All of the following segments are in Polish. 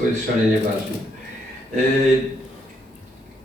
czytelnictwo jest szalenie ważne. Y,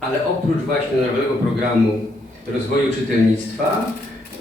Ale oprócz właśnie Narodowego Programu Rozwoju Czytelnictwa,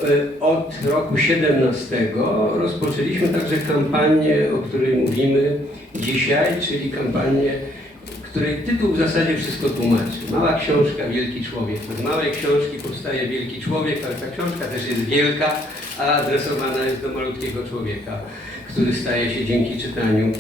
y, od roku 17 rozpoczęliśmy także kampanię, o której mówimy dzisiaj, czyli kampanię, której tytuł w zasadzie wszystko tłumaczy. Mała książka, wielki człowiek. Z małej książki powstaje wielki człowiek, ale ta książka też jest wielka, a adresowana jest do malutkiego człowieka, który staje się dzięki czytaniu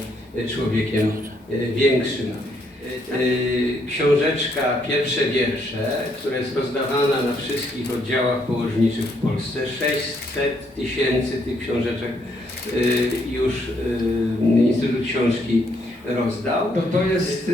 człowiekiem y, większym. Y, y, Książeczka Pierwsze Wiersze, która jest rozdawana na wszystkich oddziałach położniczych w Polsce. 600 tysięcy tych książeczek y, już Instytut Książki rozdał. To, to jest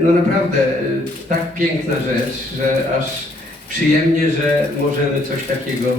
no naprawdę tak piękna rzecz, że aż przyjemnie, że możemy coś takiego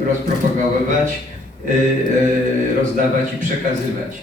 rozpropagować, y, rozdawać i przekazywać.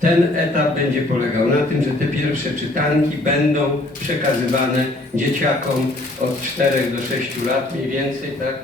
Ten etap będzie polegał na tym, że te pierwsze czytanki będą przekazywane dzieciakom od 4 do 6 lat mniej więcej, tak?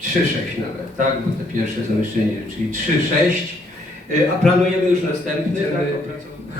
3-6 nawet, tak? Bo te pierwsze są jeszcze nie, czyli 3-6, Y, a planujemy już następny. tak?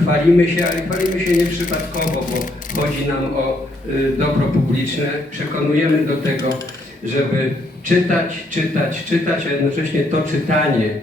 Chwalimy się, ale chwalimy się nieprzypadkowo, bo chodzi nam o y, dobro publiczne. Przekonujemy do tego, żeby czytać, czytać, czytać, a jednocześnie to czytanie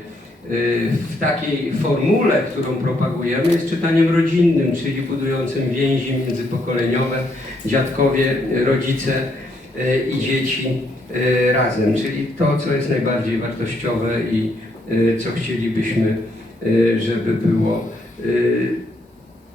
w takiej formule, którą propagujemy, jest czytaniem rodzinnym, czyli budującym więzi międzypokoleniowe, dziadkowie, rodzice y, i dzieci y, razem, czyli to, co jest najbardziej wartościowe i y, co chcielibyśmy, y, żeby było y,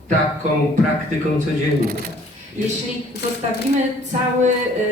taką praktyką codzienną. Jeśli zostawimy cały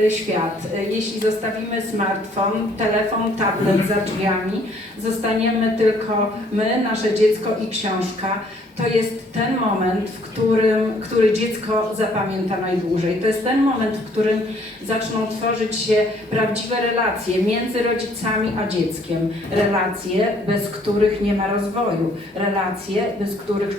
y, świat, y, jeśli zostawimy smartfon, telefon, tablet za drzwiami, zostaniemy tylko my, nasze dziecko i książka, to jest ten moment, w którym, który dziecko zapamięta najdłużej. To jest ten moment, w którym zaczną tworzyć się prawdziwe relacje między rodzicami a dzieckiem. Relacje, bez których nie ma rozwoju. Relacje, bez których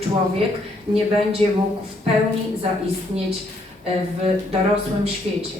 człowiek nie będzie mógł w pełni zaistnieć w dorosłym świecie.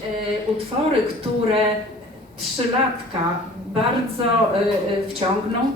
E, Utwory, które trzylatka bardzo e, e, wciągną,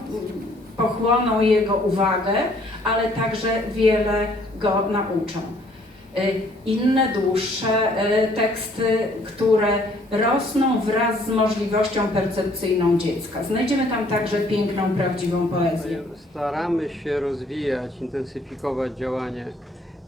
pochłoną jego uwagę, ale także wiele go nauczą. Inne dłuższe teksty, które rosną wraz z możliwością percepcyjną dziecka. Znajdziemy tam także piękną, prawdziwą poezję. Staramy się rozwijać, intensyfikować działanie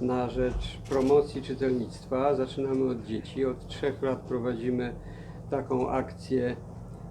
na rzecz promocji czytelnictwa. Zaczynamy od dzieci. Od trzech lat prowadzimy taką akcję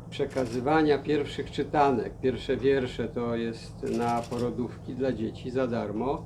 przekazywania pierwszych czytanek. Pierwsze wiersze to jest na porodówki dla dzieci za darmo.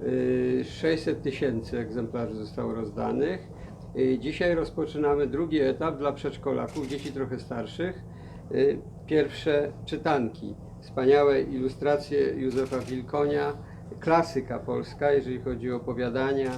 Yy, 600 tysięcy egzemplarzy zostało rozdanych. Yy, Dzisiaj rozpoczynamy drugi etap dla przedszkolaków, dzieci trochę starszych. Yy, Pierwsze czytanki. Wspaniałe ilustracje Józefa Wilkonia, klasyka polska, jeżeli chodzi o opowiadania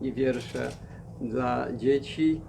i wiersze dla dzieci.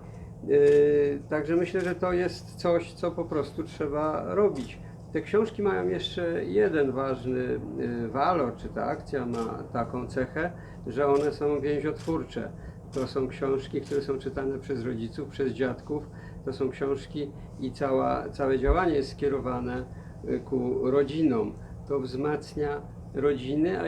Yy, Także myślę, że to jest coś, co po prostu trzeba robić. Te książki mają jeszcze jeden ważny yy, walor, czy ta akcja ma taką cechę, że one są więziotwórcze. To są książki, które są czytane przez rodziców, przez dziadków. To są książki i cała, całe działanie jest skierowane y, ku rodzinom. To wzmacnia rodziny, a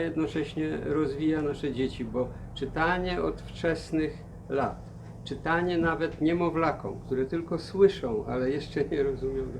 jednocześnie rozwija nasze dzieci, bo czytanie od wczesnych lat, czytanie nawet niemowlakom, które tylko słyszą, ale jeszcze nie rozumieją do,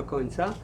do końca,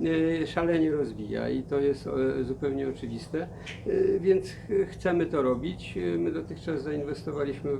y, szalenie rozwija i to jest e, zupełnie oczywiste, Y, więc ch- chcemy to robić. Y, My dotychczas zainwestowaliśmy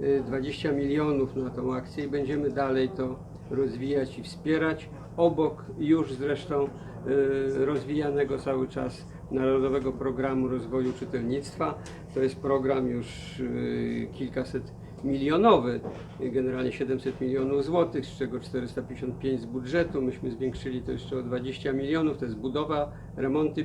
y, 20 milionów na tą akcję i będziemy dalej to rozwijać i wspierać, obok już zresztą y, rozwijanego cały czas Narodowego Programu Rozwoju Czytelnictwa. To jest program już y, kilkaset milionowy, generalnie 700 milionów złotych, z czego 455 z budżetu. Myśmy zwiększyli to jeszcze o 20 milionów. To jest budowa, remonty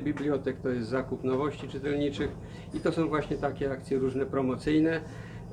bibliotek, to jest zakup nowości czytelniczych i to są właśnie takie akcje różne promocyjne.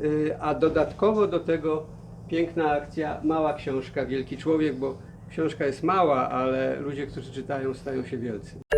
Y, A dodatkowo do tego piękna akcja Mała Książka, Wielki Człowiek, bo książka jest mała, ale ludzie, którzy czytają, stają się wielcy.